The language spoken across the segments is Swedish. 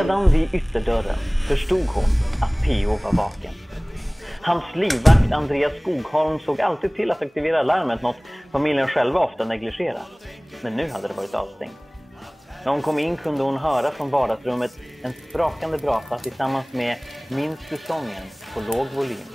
Redan vid ytterdörren förstod hon att P.O. var vaken. Hans livvakt Andreas Skogholm såg alltid till att aktivera larmet, något familjen själva ofta negligerar. Men nu hade det varit avstängt. När hon kom in kunde hon höra från vardagsrummet en sprakande brasa tillsammans med Minns du sången på låg volym.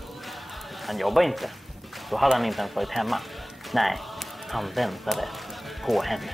Han jobbade inte. Då hade han inte ens varit hemma. Nej, han väntade på henne.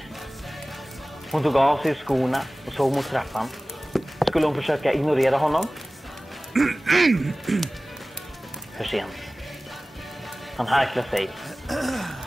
Hon tog av sig skorna och såg mot trappan. Skulle hon försöka ignorera honom? För sent. Han harklade sig.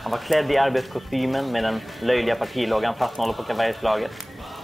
Han var klädd i arbetskostymen med den löjliga partiloggan fasthållen på kavajslaget.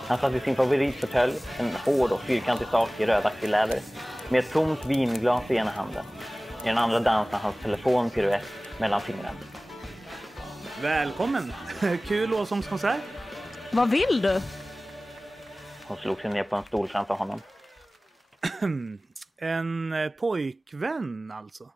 Han satt i sin favoritfåtölj, en hård och fyrkantig sak i rödaktig läder, med ett tomt vinglas i ena handen. I den andra dansade hans telefon piruett mellan fingrarna. Välkommen! Kul lovsångskonsert. Vad vill du? Hon slog sig ner på en stol framför honom. En eh, pojkvän alltså.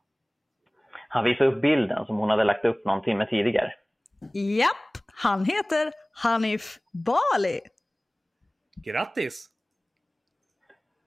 Han visade upp bilden som hon hade lagt upp någon timme tidigare. Japp, han heter Hanif Bali. Grattis!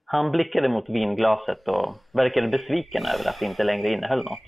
Han blickade mot vinglaset och verkade besviken över att det inte längre innehöll något.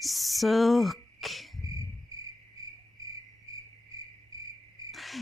Suck.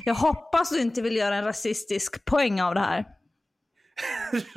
Jag hoppas du inte vill göra en rasistisk poäng av det här.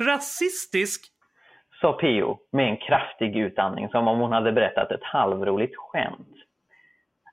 Rasistisk? Sa Pio med en kraftig utandning som om hon hade berättat ett halvroligt skämt.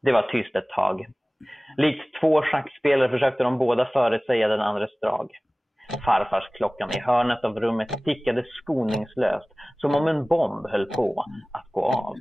Det var tyst ett tag. Likt två schackspelare försökte de båda förutsäga den andres drag. Farfars klockan i hörnet av rummet tickade skoningslöst som om en bomb höll på att gå av.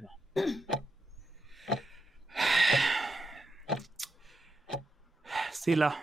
Silla,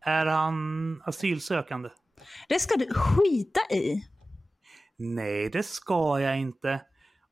är han asylsökande? Det ska du skita i. Nej, det ska jag inte.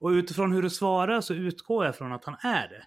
Och utifrån hur du svarar så utgår jag från att han är det.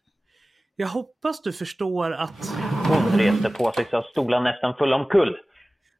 Jag hoppas du förstår att... Hon reste på sig så att stolen nästan full omkull.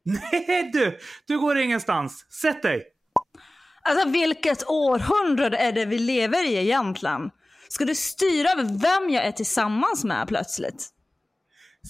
Nej du! Du går ingenstans. Sätt dig! Alltså vilket århundrade är det vi lever i egentligen? Ska du styra över vem jag är tillsammans med plötsligt?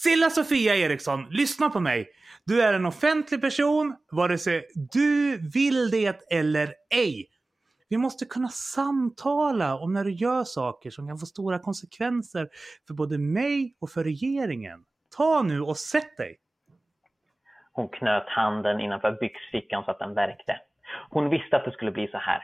Silla Sofia Eriksson, lyssna på mig. Du är en offentlig person, vare sig du vill det eller ej. Vi måste kunna samtala om när du gör saker som kan få stora konsekvenser för både mig och för regeringen. Ta nu och sätt dig! Hon knöt handen innanför byxfickan så att den värkte. Hon visste att det skulle bli så här.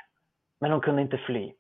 Men hon kunde inte fly.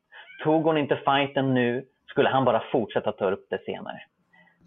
Tog hon inte fighten nu skulle han bara fortsätta ta upp det senare.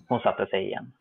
Hon satte sig igen.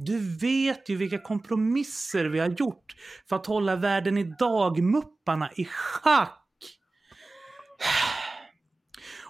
Du vet ju vilka kompromisser vi har gjort för att hålla världen idag-mupparna i schack.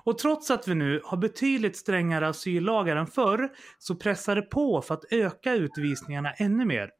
Och trots att vi nu har betydligt strängare asyllagar än förr så pressar det på för att öka utvisningarna ännu mer.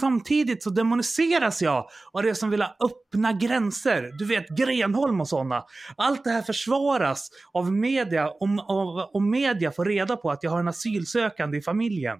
Samtidigt så demoniseras jag av det som vill ha öppna gränser. Du vet Grenholm och sådana. Allt det här försvaras av media om, om, om media får reda på att jag har en asylsökande i familjen.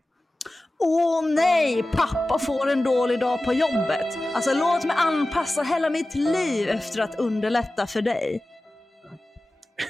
Åh nej, pappa får en dålig dag på jobbet. Alltså låt mig anpassa hela mitt liv efter att underlätta för dig.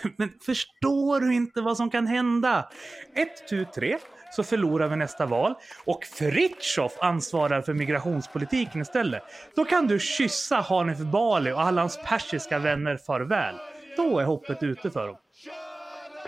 Men förstår du inte vad som kan hända? Ett, tu, tre, så förlorar vi nästa val och Fritjof ansvarar för migrationspolitiken istället. Då kan du kyssa Hanif Bali och alla hans persiska vänner farväl. Då är hoppet ute för dem.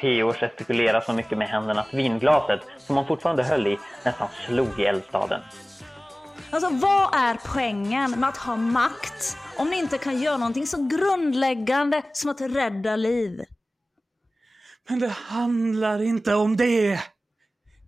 P.O. gestikulerade så mycket med händerna att vinglaset, som han fortfarande höll i, nästan slog i eldstaden. Alltså vad är poängen med att ha makt om ni inte kan göra någonting så grundläggande som att rädda liv? Men det handlar inte om det.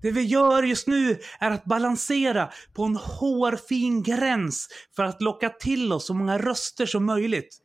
Det vi gör just nu är att balansera på en hårfin gräns för att locka till oss så många röster som möjligt.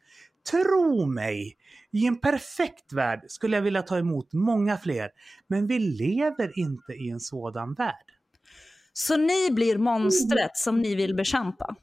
Tro mig, i en perfekt värld skulle jag vilja ta emot många fler, men vi lever inte i en sådan värld. Så ni blir monstret som ni vill bekämpa?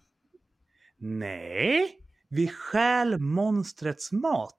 Nej, vi stjäl monstrets mat.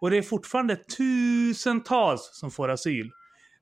Och det är fortfarande tusentals som får asyl.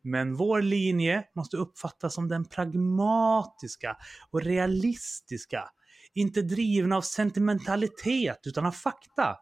Men vår linje måste uppfattas som den pragmatiska och realistiska. Inte drivna av sentimentalitet utan av fakta.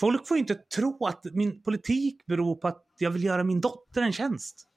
Folk får inte tro att min politik beror på att jag vill göra min dotter en tjänst.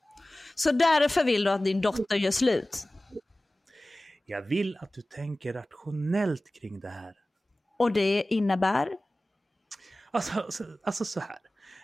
Så därför vill du att din dotter gör slut? Jag vill att du tänker rationellt kring det här. Och det innebär? Alltså, alltså, alltså så här.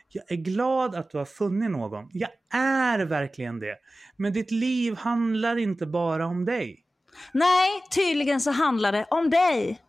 Jag är glad att du har funnit någon. Jag är verkligen det. Men ditt liv handlar inte bara om dig. Nej, tydligen så handlar det om dig.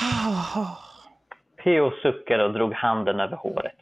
P.O. suckade och drog handen över håret.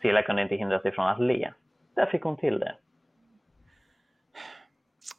Silla kunde inte hindra sig från att le. Där fick hon till det.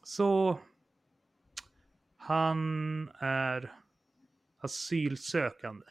Så han är asylsökande.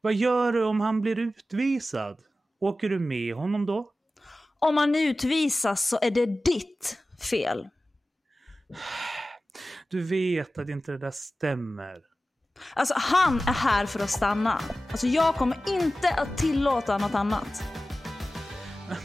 Vad gör du om han blir utvisad? Åker du med honom då? Om man utvisas så är det ditt fel. Du vet att inte det där stämmer. Alltså han är här för att stanna. Alltså jag kommer inte att tillåta något annat.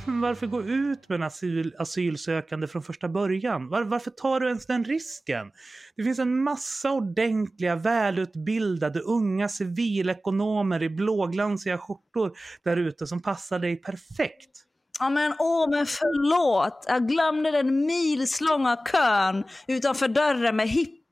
Men varför gå ut med en asyl, asylsökande från första början? Var, varför tar du ens den risken? Det finns en massa ordentliga, välutbildade, unga civilekonomer i blåglansiga skjortor där ute som passar dig perfekt. Ja men åh men förlåt, jag glömde den milslånga kön utanför dörren med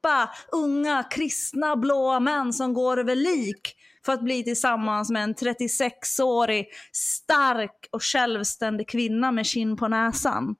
hippa, unga, kristna blåa män som går över lik för att bli tillsammans med en 36-årig, stark och självständig kvinna med kinn på näsan.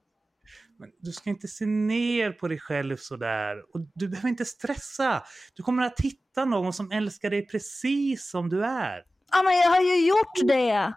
Men du ska inte se ner på dig själv sådär. Och du behöver inte stressa. Du kommer att hitta någon som älskar dig precis som du är. Ja men jag har ju gjort det!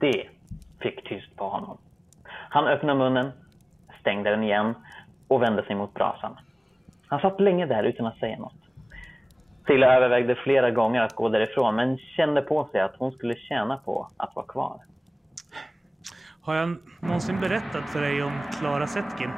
Det fick tyst på honom. Han öppnade munnen, stängde den igen och vände sig mot brasan. Han satt länge där utan att säga något. Silla övervägde flera gånger att gå därifrån men kände på sig att hon skulle tjäna på att vara kvar. Har jag någonsin berättat för dig om Klara Zetkin?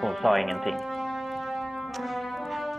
Hon sa ingenting.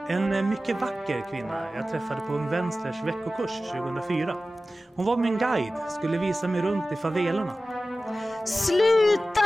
En mycket vacker kvinna jag träffade på Ung Vänsters veckokurs 2004. Hon var min guide, skulle visa mig runt i favelorna. Sluta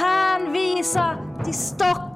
hänvisa till Stockholm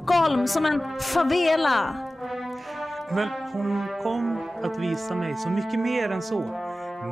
som en favela! Men hon kom att visa mig så mycket mer än så.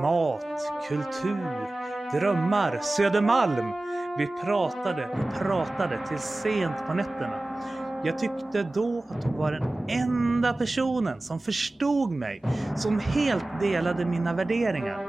Mat, kultur, drömmar, Södermalm. Vi pratade och pratade till sent på nätterna. Jag tyckte då att hon var den enda personen som förstod mig, som helt delade mina värderingar.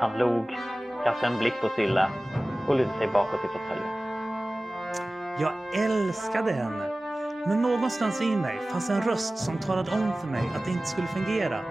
Han log, kastade en blick på Silla och lutade sig bakåt i fåtöljen. Jag älskade henne. Men någonstans i mig fanns en röst som talade om för mig att det inte skulle fungera.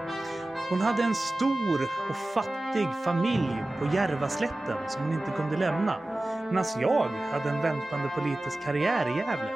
Hon hade en stor och fattig familj på Järvaslätten som hon inte kunde lämna. Medan jag hade en väntande politisk karriär i Gävle.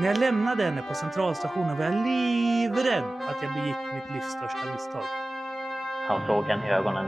När jag lämnade henne på centralstationen var jag livrädd att jag begick mitt livs största misstag. Han såg henne i ögonen.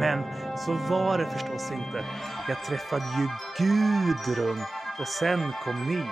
Men så var det förstås inte. Jag träffade ju Gudrun och sen kom ni.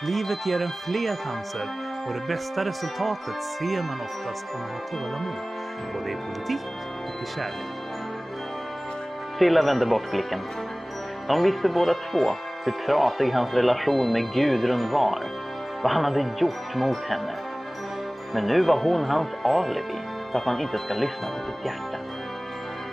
Livet ger en fler chanser och det bästa resultatet ser man oftast om man har tålamod. Både i politik och i kärlek. Silla vände bort blicken. De visste båda två hur trasig hans relation med Gudrun var. Vad han hade gjort mot henne. Men nu var hon hans alibi för att man inte ska lyssna på sitt hjärta.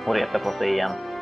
Hon reste på sig igen.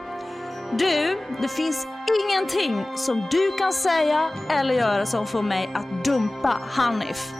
Du, det finns ingenting som du kan säga eller göra som får mig att dumpa Hanif.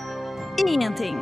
Ingenting.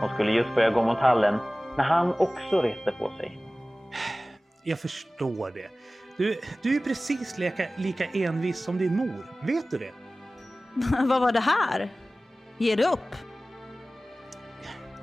Hon skulle just börja gå mot hallen när han också reste på sig. Jag förstår det. Du, du är precis lika, lika envis som din mor. Vet du det? Vad var det här? Ger du upp?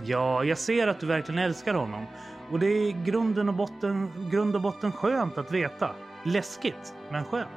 Ja, jag ser att du verkligen älskar honom. Och det är grunden och botten, grund och botten skönt att veta. Läskigt, men skönt.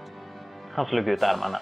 Han slog ut armarna.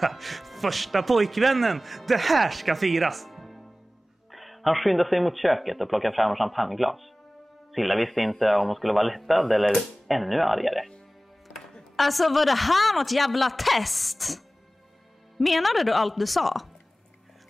Första pojkvännen! Det här ska firas! Han skyndade sig mot köket och plockade fram champagneglas. Silla visste inte om hon skulle vara lättad eller ännu argare. Alltså var det här något jävla test? Menade du allt du sa?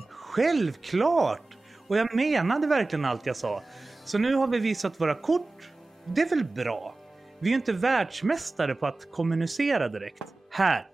Självklart! Och jag menade verkligen allt jag sa. Så nu har vi visat våra kort. Det är väl bra? Vi är ju inte världsmästare på att kommunicera direkt. Här!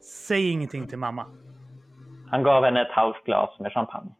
Säg ingenting till mamma. Han gav henne ett halvt glas med champagne.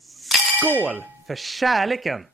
Skål för kärleken!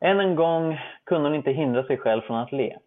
Än en gång kunde hon inte hindra sig själv från att le.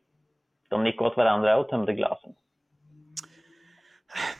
De nickade åt varandra och tömde glasen.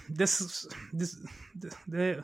det, det, det,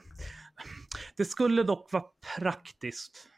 det skulle dock vara praktiskt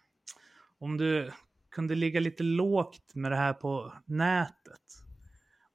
om du kunde ligga lite lågt med det här på nätet.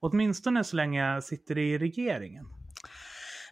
Åtminstone så länge jag sitter i regeringen.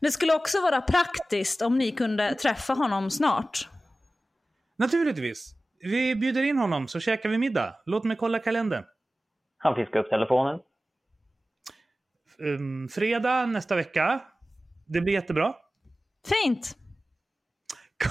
Det skulle också vara praktiskt om ni kunde träffa honom snart. Naturligtvis. Vi bjuder in honom så käkar vi middag. Låt mig kolla kalendern. Han fiskar upp telefonen. Um, fredag nästa vecka. Det blir jättebra. Fint!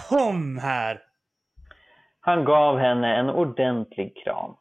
Kom här! Han gav henne en ordentlig kram.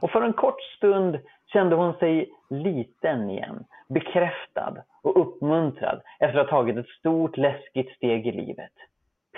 Och för en kort stund kände hon sig liten igen, bekräftad och uppmuntrad efter att ha tagit ett stort läskigt steg i livet.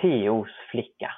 P.O.s flicka.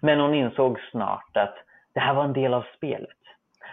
Men hon insåg snart att det här var en del av spelet.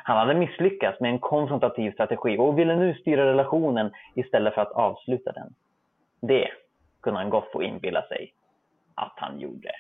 Han hade misslyckats med en konfrontativ strategi och ville nu styra relationen istället för att avsluta den. Det kunde han gott få inbilla sig att han gjorde.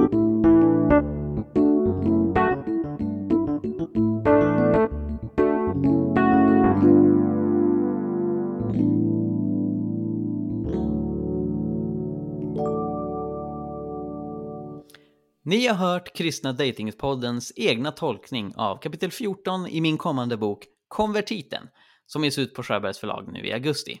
Ni har hört Kristna Datingpoddens egna tolkning av kapitel 14 i min kommande bok Konvertiten, som ges ut på Sjöbergs förlag nu i augusti.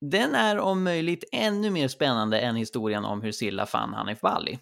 Den är om möjligt ännu mer spännande än historien om hur Silla fann Hanif Bali.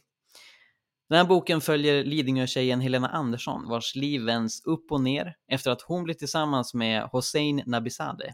Den här boken följer Lidingö-tjejen Helena Andersson vars liv vänds upp och ner efter att hon blir tillsammans med Hossein Nabizadeh.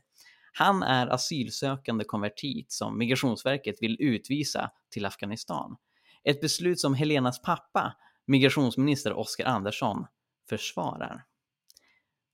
Han är asylsökande konvertit som Migrationsverket vill utvisa till Afghanistan. Ett beslut som Helenas pappa, migrationsminister Oskar Andersson, försvarar.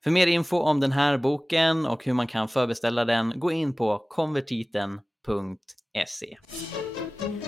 För mer info om den här boken och hur man kan förbeställa den, gå in på konvertiten.se.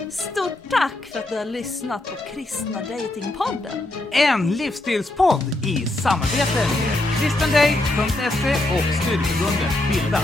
Stort tack för att du har lyssnat på Kristna Datingpodden. En livsstilspodd i samarbete med kristendate.se och studieförbundet Bilda.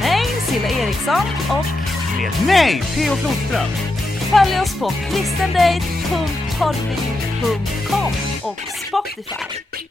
Mig, Silla Eriksson och Med mig, Theo Flodström. följ oss på kristendate.podbean.com och Spotify.